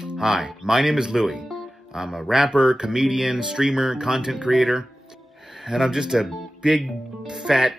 Hi, my name is Louie. I'm a rapper, comedian, streamer, content creator, and I'm just a big, fat,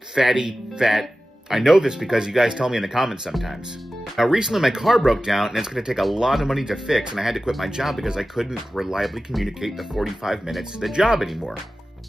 fatty, fat. I know this because you guys tell me in the comments sometimes. Now, recently my car broke down and it's going to take a lot of money to fix, and I had to quit my job because I couldn't reliably communicate the 45 minutes to the job anymore.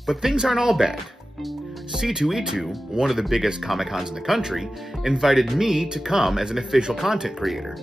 But things aren't all bad. C2E2, one of the biggest Comic Cons in the country, invited me to come as an official content creator.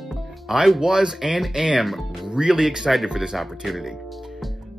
I was and am really excited for this opportunity.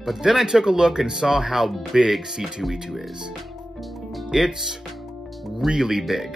But then I took a look and saw how big C2E2 is. It's really big.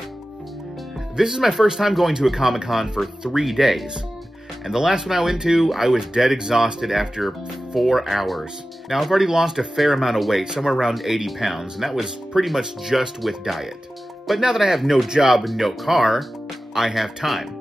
This is my first time going to a Comic Con for three days. And the last one I went to, I was dead exhausted after four hours. Now, I've already lost a fair amount of weight, somewhere around 80 pounds, and that was pretty much just with diet. But now that I have no job and no car, I have time.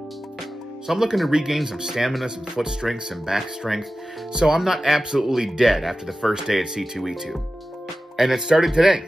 So I'm looking to regain some stamina, some foot strength, some back strength, so I'm not absolutely dead after the first day at C2E2. And it started today.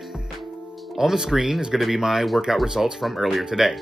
On the screen is going to be my workout results from earlier today.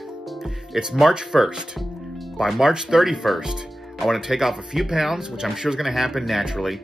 It's March 1st. By March 31st, I want to take off a few pounds, which I'm sure is going to happen naturally,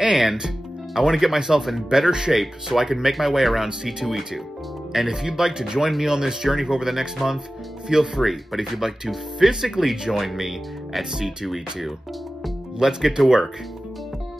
and I want to get myself in better shape so I can make my way around C2E2. And if you'd like to join me on this journey over the next month, feel free. But if you'd like to physically join me at C2E2, let's get to work.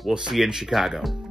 We'll see you in Chicago.